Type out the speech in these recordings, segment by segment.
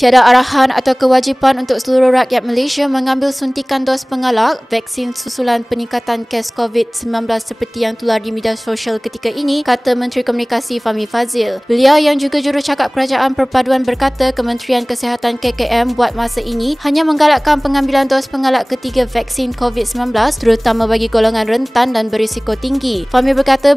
Tiada arahan atau kewajipan untuk seluruh rakyat Malaysia mengambil suntikan dos pengalak vaksin susulan peningkatan kes COVID-19 seperti yang tular di media sosial ketika ini, kata Menteri Komunikasi Fahmi Fazil. Beliau yang juga jurucakap Kerajaan Perpaduan berkata Kementerian Kesihatan KKM buat masa ini hanya menggalakkan pengambilan dos pengalak ketiga vaksin COVID-19 terutama bagi golongan rentan dan berisiko tinggi. Fahmi berkata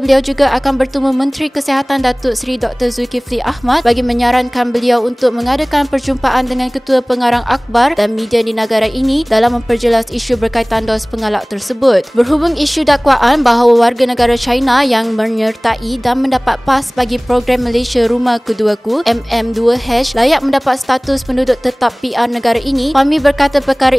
beliau juga akan bertemu Menteri Kesihatan Datuk Seri Dr. Zulkifli Ahmad bagi menyarankan beliau untuk mengadakan perjumpaan perjumpaan dengan Ketua Pengarang Akbar dan media di negara ini dalam memperjelas isu berkaitan dos pengalak tersebut. Berhubung isu dakwaan bahawa warga negara China yang menyertai dan mendapat pas bagi program Malaysia Rumah Keduaku MM2H layak mendapat status penduduk tetap PR negara ini, Fahmi berkata perkara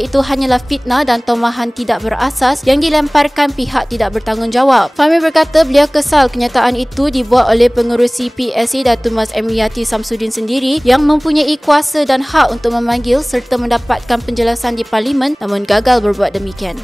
itu hanyalah fitnah dan tomahan tidak berasas yang dilemparkan pihak tidak bertanggungjawab. Fahmi berkata beliau kesal kenyataan itu dibuat oleh pengurusi PSA Datuk Mas Emriati Samsudin sendiri yang mempunyai kuasa dan hak untuk memanggil serta mendapatkan penjelasan di parlimen namun gagal berbuat demikian.